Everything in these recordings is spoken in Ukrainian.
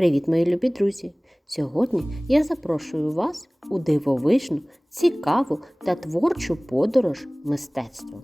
Привіт, мої любі друзі! Сьогодні я запрошую вас у дивовижну, цікаву та творчу подорож мистецтвом.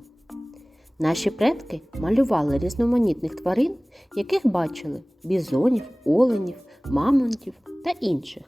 Наші предки малювали різноманітних тварин, яких бачили бізонів, оленів, мамонтів та інших.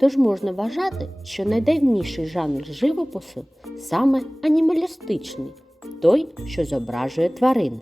Тож можна вважати, що найдавніший жанр живопису саме анімалістичний той, що зображує тварин.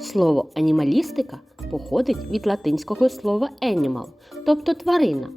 Слово анімалістика походить від латинського слова animal, тобто тварина.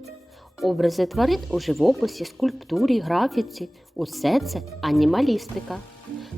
Образи тварин у живописі, скульптурі, графіці усе це анімалістика.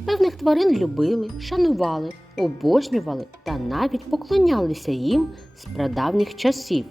Певних тварин любили, шанували, обожнювали та навіть поклонялися їм з прадавніх часів.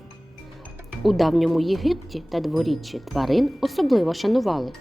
У давньому Єгипті та дворіччі тварин особливо шанували.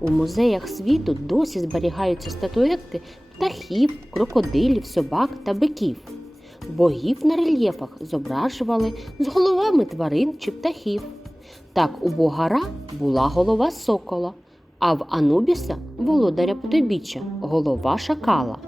У музеях світу досі зберігаються статуетки птахів, крокодилів, собак та биків. Богів на рельєфах зображували з головами тварин чи птахів. Так у бога Ра була голова сокола, а в Анубіса володаря Подобіччя голова шакала.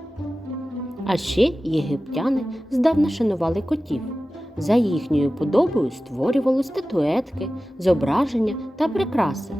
А ще єгиптяни здавна шанували котів. За їхньою подобою створювали статуетки, зображення та прикраси.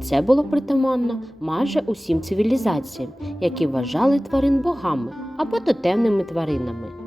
Це було притаманно майже усім цивілізаціям, які вважали тварин богами або тотемними тваринами.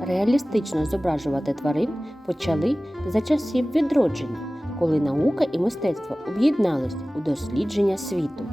Реалістично зображувати тварин почали за часів відродження, коли наука і мистецтво об'єднались у дослідження світу.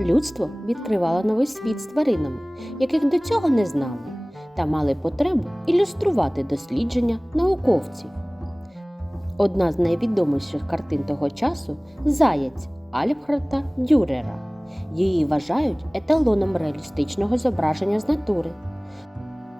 Людство відкривало новий світ з тваринами, яких до цього не знали, та мали потребу ілюструвати дослідження науковців. Одна з найвідоміших картин того часу Заєць Альфхарта Дюрера. Її вважають еталоном реалістичного зображення з натури.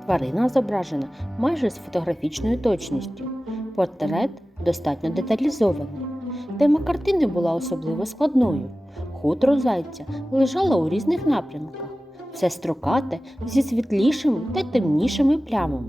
Тварина зображена майже з фотографічною точністю. Портрет достатньо деталізований. Тема картини була особливо складною. Хутро зайця лежало у різних напрямках, все строкате зі світлішими та темнішими плямами.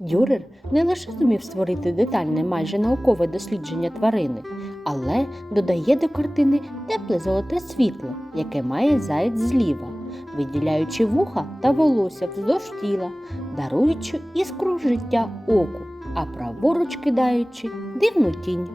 Дюрер не лише зумів створити детальне майже наукове дослідження тварини, але додає до картини тепле золоте світло, яке має заєць зліва, виділяючи вуха та волосся вздовж тіла, даруючи іскру життя оку, а праворуч кидаючи дивну тінь.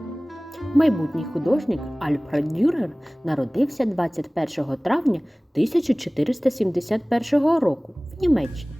Майбутній художник Альфред Дюрер народився 21 травня 1471 року в Німеччині.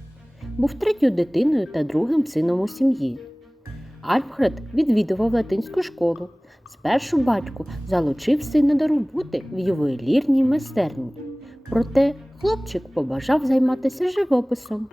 Був третьою дитиною та другим сином у сім'ї. Альфред відвідував латинську школу. Спершу батько залучив сина до роботи в ювелірній майстерні. Проте хлопчик побажав займатися живописом.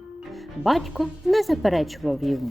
Батько не заперечував йому.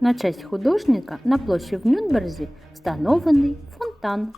На честь художника на площі в Нюнберзі встановлений фонтан.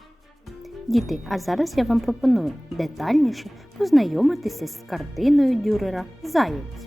Діти, а зараз я вам пропоную детальніше познайомитися з картиною Дюрера Заєць.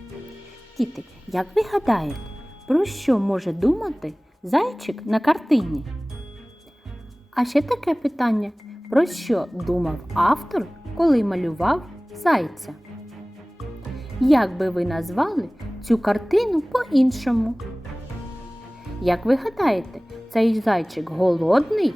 Діти, як ви гадаєте, про що може думати зайчик на картині? А ще таке питання: про що думав автор, коли малював зайця? Як би ви назвали цю картину по-іншому? Як ви гадаєте, цей зайчик голодний?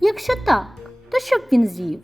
Якщо так, то що б він з'їв?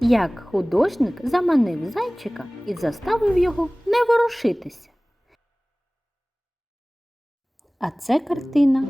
Як художник заманив зайчика і заставив його не ворушитися. А це картина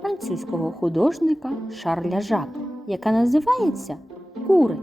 французького художника Шарля Жака, яка називається Кури.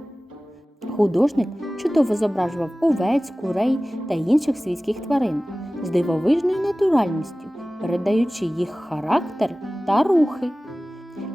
Художник чудово зображував овець, курей та інших свійських тварин з дивовижною натуральністю, передаючи їх характер та рухи.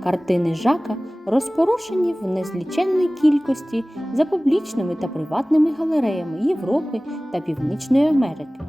Картини Жака розпорошені в незліченній кількості за публічними та приватними галереями Європи та Північної Америки.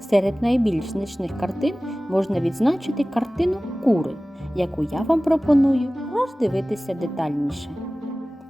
Серед найбільш значних картин можна відзначити картину Кури, яку я вам пропоную роздивитися детальніше.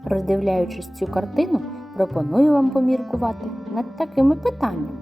Роздивляючись цю картину, пропоную вам поміркувати над такими питаннями.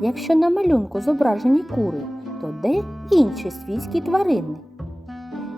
Якщо на малюнку зображені кури, то де інші свійські тварини?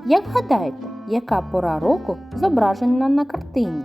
Як гадаєте, яка пора року зображена на картині?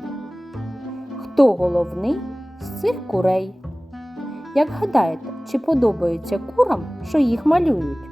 Хто головний з цих курей? Як гадаєте, чи подобається курам, що їх малюють?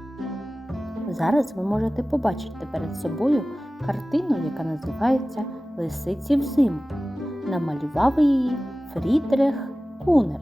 Зараз ви можете побачити перед собою картину, яка називається Лисиці взимку. Намалював її Фрідрих Кунерт,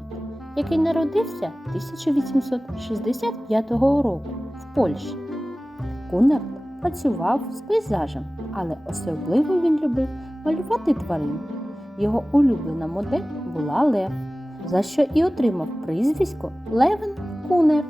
який народився 1865 року в Польщі. Кунард працював з пейзажем, але особливо він любив малювати тварин. Його улюблена модель була Лев, за що і отримав прізвисько Левен Кунерт.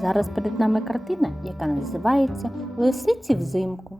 Зараз перед нами картина, яка називається Лисиці взимку.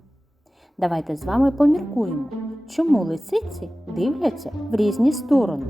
Давайте з вами поміркуємо, чому лисиці дивляться в різні сторони.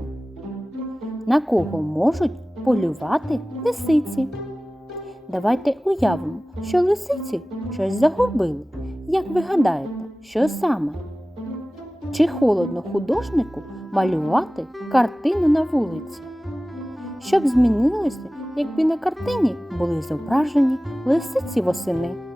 На кого можуть полювати лисиці? Давайте уявимо, що лисиці щось загубили. Як ви гадаєте, що саме? Чи холодно художнику малювати картину на вулиці? Щоб змінилося, якби на картині були зображені лисиці восени.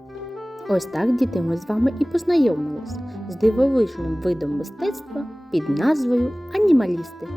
Ось так, діти, ми з вами і познайомилися з дивовижним видом мистецтва під назвою анімалістика.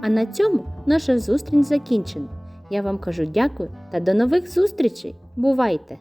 А на цьому наша зустріч закінчена. Я вам кажу дякую та до нових зустрічей. Бувайте!